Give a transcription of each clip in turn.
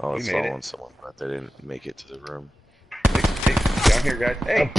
I was We made it. following someone, but they didn't make it to the room. Hey, hey, down here, guys. Hey,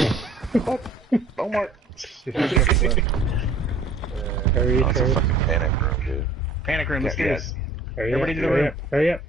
what? Omar. Hurry, Oh, it's a fucking panic room, dude. Panic room, let's do Yeah, this. hurry Everybody up, to the hurry room. up, hurry up.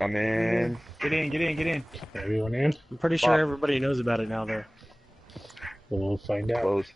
I'm in. Get in, get in, get in. Everyone in? I'm pretty sure Bob. everybody knows about it now, though. We'll find out. Close.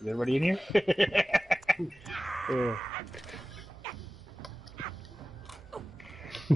Is everybody in here? Yeah.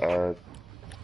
Uh,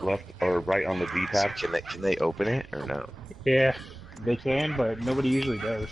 left or right on the D So can they can they open it or no? Yeah, they can, but nobody usually does.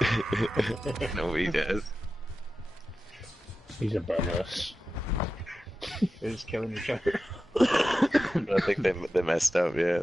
Nobody does. he's above us. They're just killing each other. I think they they messed up. Yeah.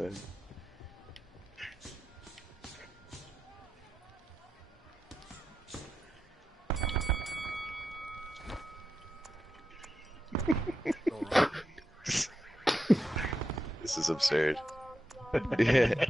This is absurd. Yeah.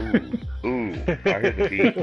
Ooh, ooh, I hear the beat.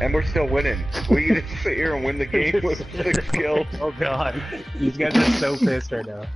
And we're still winning. We just sit here and win the game with six kills. oh god. These guys are so pissed right now.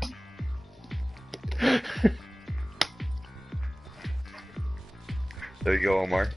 There you go, Omar.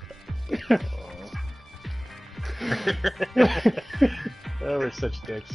Oh, we're such dicks.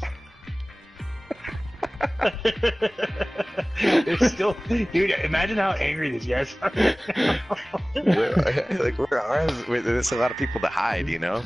They're still, dude. Imagine how angry these guys are. Like we're ours. There's a lot of people to hide, you know.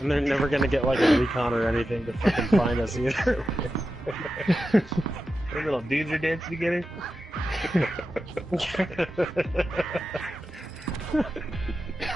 And they're never gonna get like a recon or anything to fucking find us either. Their little dudes are dancing together.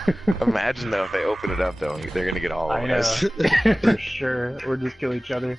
Imagine though if they open it up though, they're gonna get all I of know. us. For sure. Or just kill each other.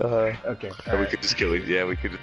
Uh, Okay. or we alright, could just kill. Each. Yeah, we could.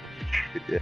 Yeah.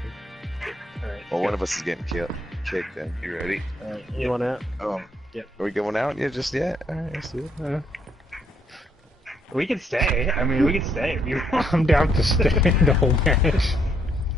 alright, Well, one of us is getting killed, kicked. Then. You ready? alright, you want out? Um. Yep. Are we going out? Yeah, just yet. All right, let's do it. We can stay. I mean, we can stay if you want. I'm down to stay the whole match.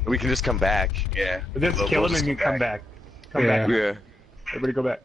We can just come back. Yeah. Just We'll- kill we'll him just and you come back. Come Yeah. back. Yeah. Everybody go back.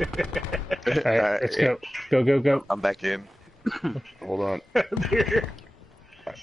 Alright, let's go. Go, go, go. I'm back in, Hold on.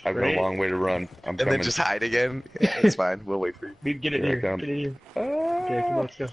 I've got a long way to run. I'm and coming. then just hide again. Yeah, it's fine. We'll wait for you. Dude, Get in Here here. Get in here. Ah. Okay, come on, let's go.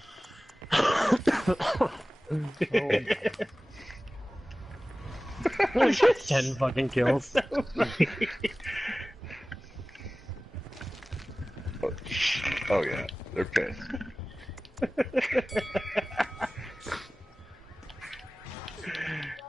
oh. Ten fucking kills. Oh yeah, they're pissed.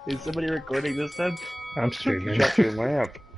Is somebody recording this time? I'm streaming. Shut your lamp.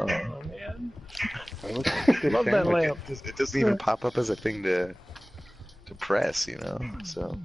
Oh man. That looks like Love that lamp. It, just, it doesn't even pop up as a thing to to press, you know. So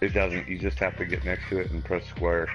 It doesn't. You just have to get next to it and press square.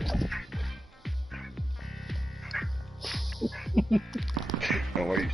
oh, what are you?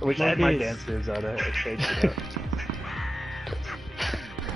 I wish I had my Monkeys. dance moves on it.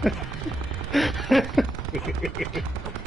I changed it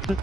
up.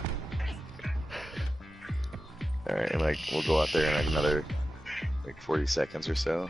all right, and like we'll go out there in like another like 40 seconds or so.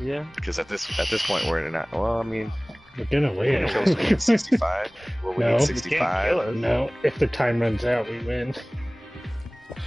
Yeah. Because at this at this point we're in a well, I mean, We're gonna win. kills we need 65. Well, we No. need You can't 65. kill no, if the time runs out, we win.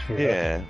Yeah.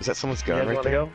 Is that someone's You gun guys right there? go?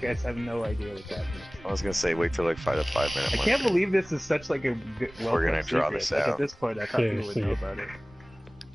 These guys have no idea what's happening. I was gonna say wait till like five to five minutes. I mark. can't believe this is such like a good, well We're gonna draw secret. this like, out. At this point, I thought people would know about it.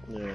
Yeah.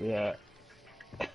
Yeah.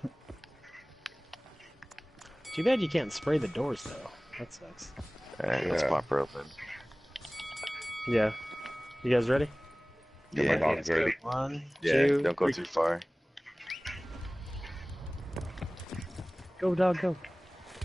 Too bad you can't spray the doors though. That sucks. All right, let's pop her open. Yeah. You guys ready? Get my dog ready. One, Yeah, two, don't go three. too far. Go dog, go.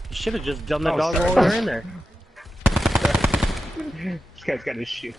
You should have just done the Oh, dog sorry. while we were in there. This guy's got his shoe.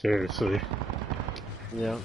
Seriously. Yeah.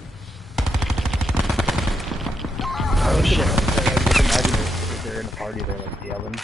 Oh shit. I just imagine if They're in a party there, like yelling.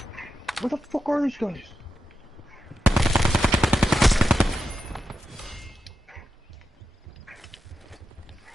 Where the fuck are these guys?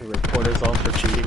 The reporter's on for cheating.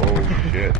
Oh shit.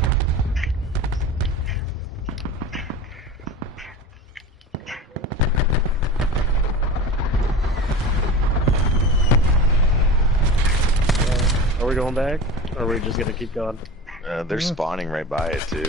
Are we going back? Or are we just gonna keep going? Uh, they're spawning right by it too.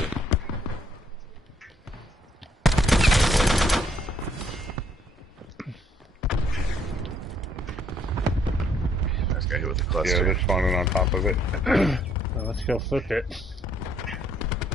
Nice guy hit with the Yeah, they're spawning on top of it. Well, let's go flip it.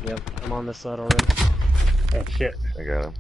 Yep, I'm on this side already. Oh shit. I got him.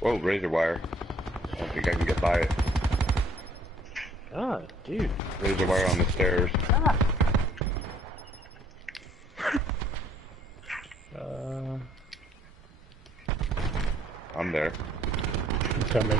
Whoa, razor wire. I don't think I can get by it. God, dude. Razor wire on the stairs. Ah. Uh, I'm there. I'm coming.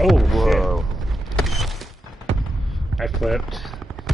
Oh Whoa. shit. I flipped.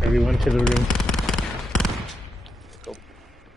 Everyone to the room.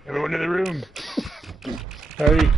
Everyone to the room. Hurry.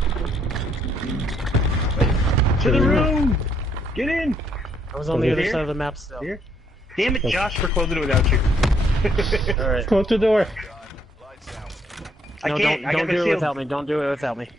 To the room. Get in. I was on the other here? side of the map still. Here? Damn it, Josh, for closing it without you. Alright. Close the door. I No, can't. don't, don't got do it seal. without me. Don't do it without me.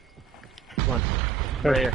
Come on. Right here.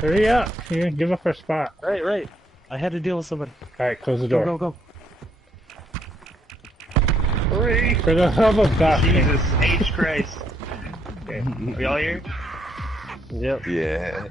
Hurry up. Here, give up our spot. Right, right. I had to deal with somebody. Alright, close the door. go, go. Hurry! For the love of God. Jesus H Christ. Okay. Are y'all here? Yep. Yeah.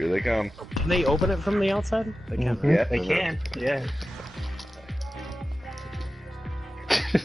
Here they come. Can they open it from the outside? They can. Mhm. Yeah, They can. Yeah.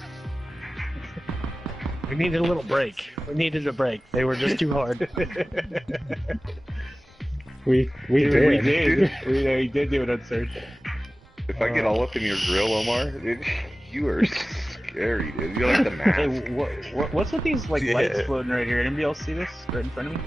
We needed a little break. We needed a break. They were just too hard. We we Dude, did. we did. We, uh, we did do it on search. If I get all up in your grill, Omar, dude, you are scary, dude. You're like the Hey, mask. what, what, what's with these like Yeah. lights floating right here? Anybody else see this right in front of me?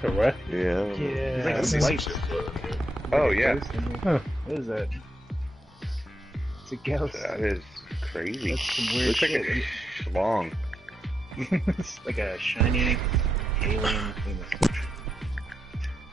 For what? Yeah. Yeah. like I some some shit. Oh, yeah. Ghost in here. Huh. What is that? It's a ghost. That is crazy. That's some weird Looks like a schlong. it's like a shiny alien thing.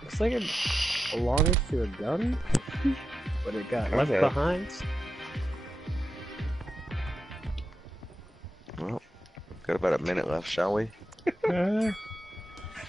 Looks like it belongs to a gun, but it got left behind. Well, got about a minute left, shall we? Uh,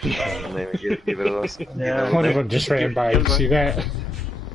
Maybe give, give it a little. give it Yeah. one of them just ran by. You see that?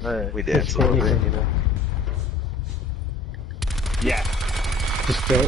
Alright. We dance a little bit, you know. Yeah. Just go.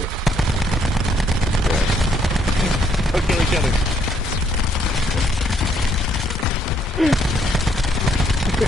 Don't kill each other.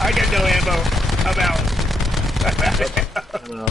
I got no ammo. I'm out. I.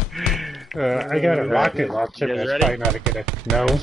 Uh, I got a rocket launcher. You guys That's ready? probably not a good. No.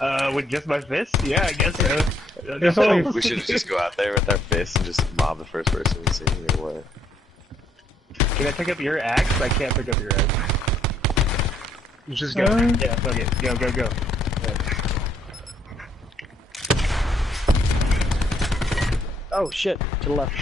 Uh, with just my fist? Yeah, I guess so. There's only- We should just go out there with our fists and just mob the first person we see. Or what? Can I pick up your axe? I can't pick up your axe. Let's just go. Uh. yeah, fuck it. Go, go, go. Oh shit! To the left.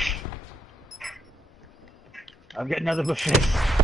I've got another but fist. I'm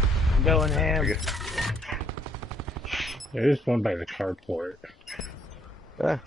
going ham. There's one by the carport. Ah,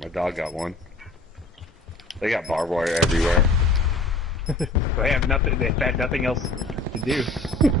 My dog got one. They got barbed wire everywhere. they have nothing. They had nothing else to do.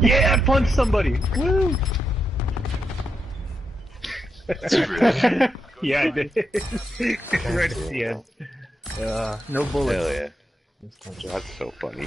yeah, I punched somebody. Woo! Yeah, I did. right at the end. Uh, no bullets. hell yeah. That's so funny.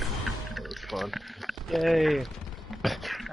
That was fun. Yay!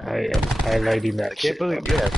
I am highlighting that I Can't shit. believe yeah.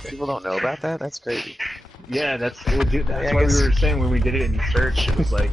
People don't know about that. That's crazy. Yeah, that's well, dude, that's Yeah, I why guess- we were saying when we did it in search. It was like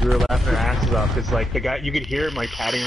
we were laughing our asses off because like the guy you could hear him like patting